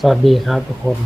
สวัสดีครับทุกคน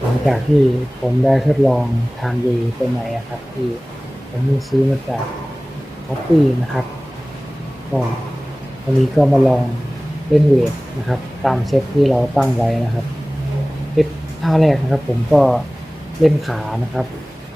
หลังจากที่ผมได้ทดลองทานเวย์ตัวใหม่อะครับ ที่ผมซื้อมาจากช้อปปี้นะครับ ก็วันนี้ก็มาลองเล่นเวทนะครับ ตามเซตที่เราตั้งไว้นะครับเซตท่าแรกนะครับ ผมก็เล่นขานะครับ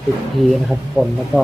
สิบทีนะครับคนแล้วก็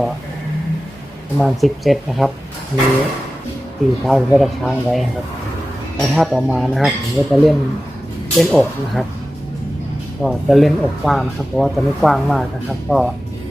ประมาณสิบเซตนะครับ มีสี่เท้าผมก็จะค้างไว้นะครับ แล้วท่าต่อมานะครับ ผมก็จะเล่น เล่นอกนะครับ ก็จะเล่นอกกว้างนะครับ เพราะว่าจะไม่กว้างมากนะครับ ก็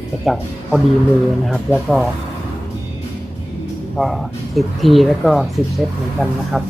จะจับพอดีมือนะครับ แล้วก็สิบทีแล้วก็สิบเซตเหมือนกันนะครับ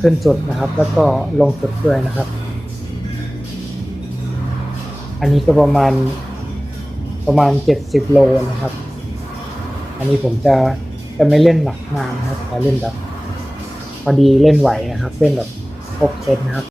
ขึ้นสุดนะครับ แล้วก็ลงสุดด้วยนะครับ อันนี้ก็ประมาณประมาณเจ็ดสิบโลนะครับ อันนี้ผมจะจะไม่เล่นหนักมากนะครับแต่เล่นแบบพอดีเล่นไหวนะครับ เล่นแบบครบเซตนะครับ